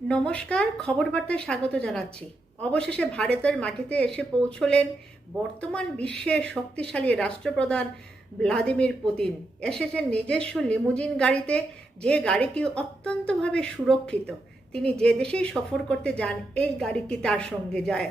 নমস্কার খবর বার্তায় স্বাগত জানাচ্ছি। অবশেষে ভারতের মাটিতে এসে পৌঁছলেন বর্তমান বিশ্বের শক্তিশালী রাষ্ট্রপ্রধান ভ্লাদিমির পুতিন। এসেছেন নিজস্ব লিমুজিন গাড়িতে, যে গাড়িটি অত্যন্তভাবে সুরক্ষিত। তিনি যে দেশেই সফর করতে যান, এই গাড়িটি তার সঙ্গে যায়।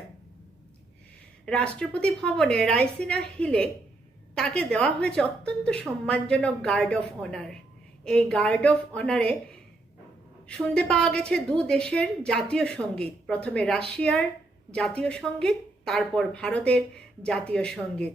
রাষ্ট্রপতি ভবনে রাইসিনা হিলে তাকে দেওয়া হয়েছে অত্যন্ত সম্মানজনক গার্ড অফ অনার। এই গার্ড অফ অনারে শুনতে পাওয়া গেছে দু দেশের জাতীয় সংগীত। প্রথমে রাশিয়ার জাতীয় সংগীত, তারপর ভারতের জাতীয় সংগীত।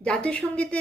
জাতীয় সঙ্গীতে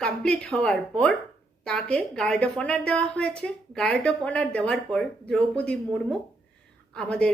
কমপ্লিট হওয়ার পর তাকে গার্ড অফ অনার দেওয়া হয়েছে। গার্ড অফ অনার দেওয়ার পর দ্রৌপদী মুর্মু আমাদের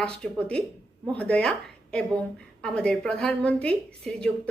রাষ্ট্রপতি মহোদয়া এবং আমাদের প্রধানমন্ত্রী শ্রীযুক্ত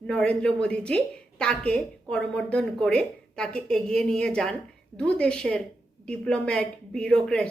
নরেন্দ্র মোদীজি তাকে করমর্দন করে তাকে এগিয়ে নিয়ে যান। দু দেশের डिप्लोमैट ब्यूरोक्रेट